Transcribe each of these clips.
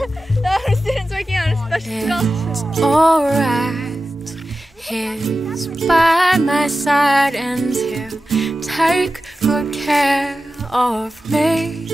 Our students working on a special sculpture. Alright, he's by my side and he'll take good care of me.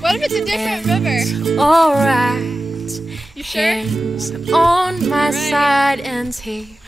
What if it's a different river? Alright, You sure? he's on my Right. side and he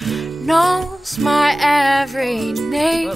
knows my every name.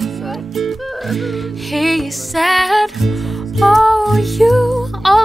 He said, Oh, you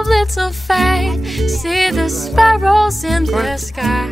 of little faith, see the sparrows in the sky,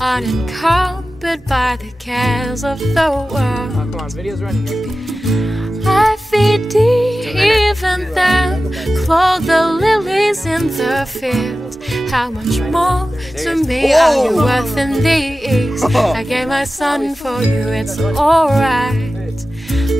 unencumbered by the cares of the world. come on, video's running. I feed even them, clothe the lilies in the field. How much more to me are you worth in these? I gave my son for you, it's alright.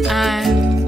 I'm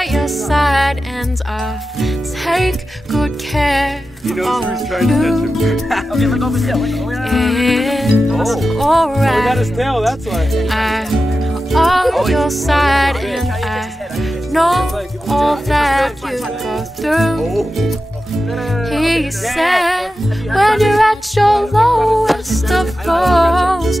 side and I'll take good care He knows of who's trying to you. catch him. Okay, look over there. Look over there. It's Oh. We got alright. his tail, that's why. I'm on oh, your side and I know all that you go through. Oh. He said, when you're at your lowest of lows,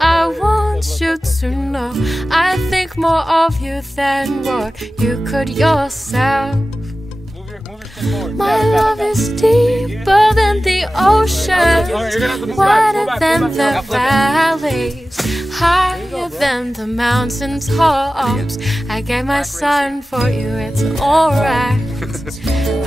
I want you to know I think more of you than what you could yourself. Move your, move your stick forward. My love is deeper than the ocean, Alright, you're gonna have to move back. wider than the valleys, higher than the mountain tops. I gave my son for you, it's alright.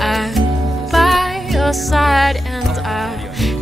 I'm by your side and I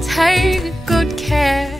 take good care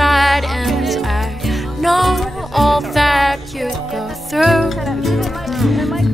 and I know all that you go through.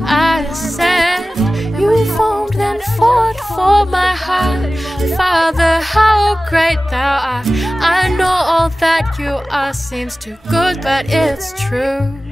I said you formed and fought for my heart. Father, how great thou art. I know all that you are seems too good, but it's true.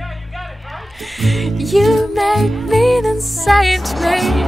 You made me, then saved me.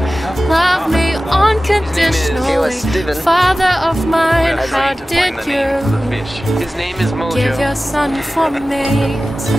Love me unconditionally. name is Steven. Father of mine, how did you His name is give your son for me?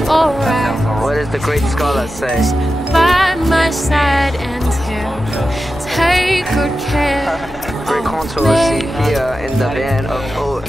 Alright. What does the great scholar say? By my side and he'll take good care Great of controversy me. here in the band of OHC.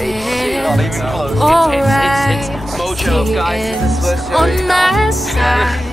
It's alright. Mojo, He guys. This is is first on my side and know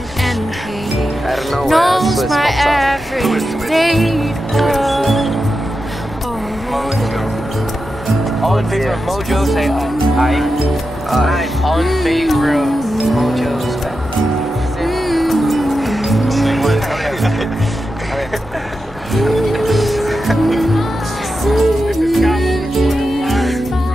knows my Swiss every need. Oh, oh. All in favor of Mojo, say aye. Aye. All in favor of Mojo, say This mm.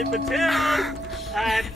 eat my potatoes and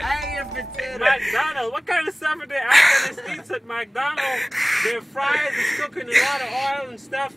McDonald's. What kind of stuff are they after eats at McDonald's? They're fried, it's cooking a lot of oil and stuff.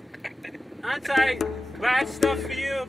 Anti bad stuff for you.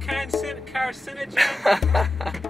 Carcin- carcinogen.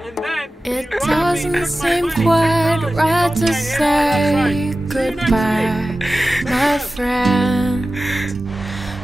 And then It you rob me, doesn't seem quite right to say goodbye, my friend.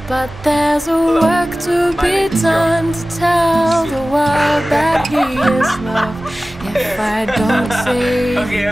But there's a work to be done to tell the world that loved. If I don't see you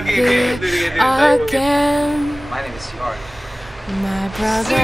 again, My name is Yard. my brother,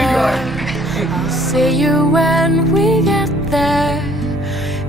I'll see you when we get there.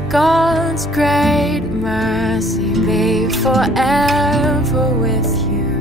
God's great mercy be forever with you.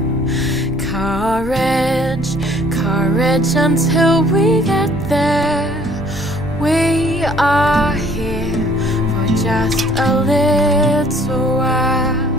Courage, courage until we get there. We are here for just a little while.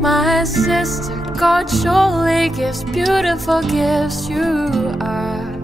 My sister, God surely gives beautiful gifts. You are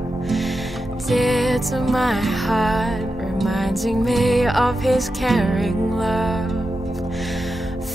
dear to my heart, reminding me of his caring love.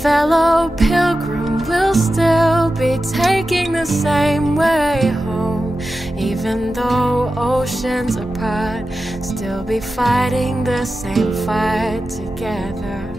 Fellow pilgrim we'll still be taking the same way home, even though oceans apart, still be fighting the same fight together.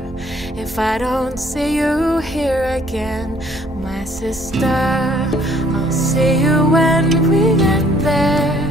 If I don't see you here again, my sister, I'll see you when we get there.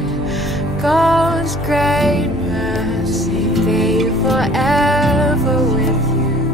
God's great mercy be forever with you.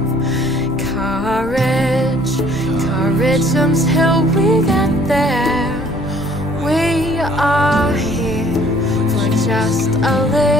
Courage, courage until we get there. We are here for just a little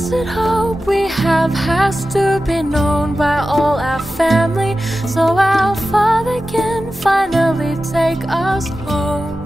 blessed hope we have has to be known by all our family, so our Father can finally take us home.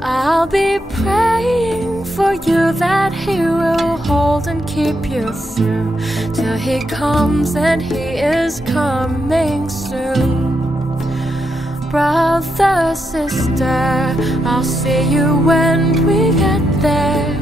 I'll be praying for you that He will hold and keep you through till He comes, and He is coming soon. Brother, sister, I'll see you when we get there.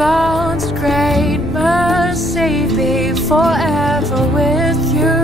God's great mercy be forever with you.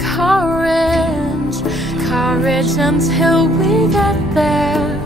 Courage, courage until we get there.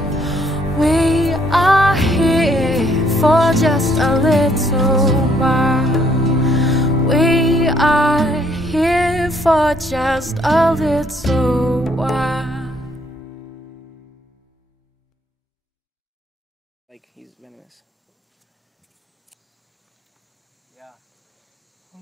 We are here for just a little while. We are here for just a little while.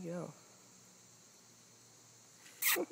Yo. All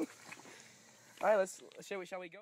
right, let's shall we shall we go?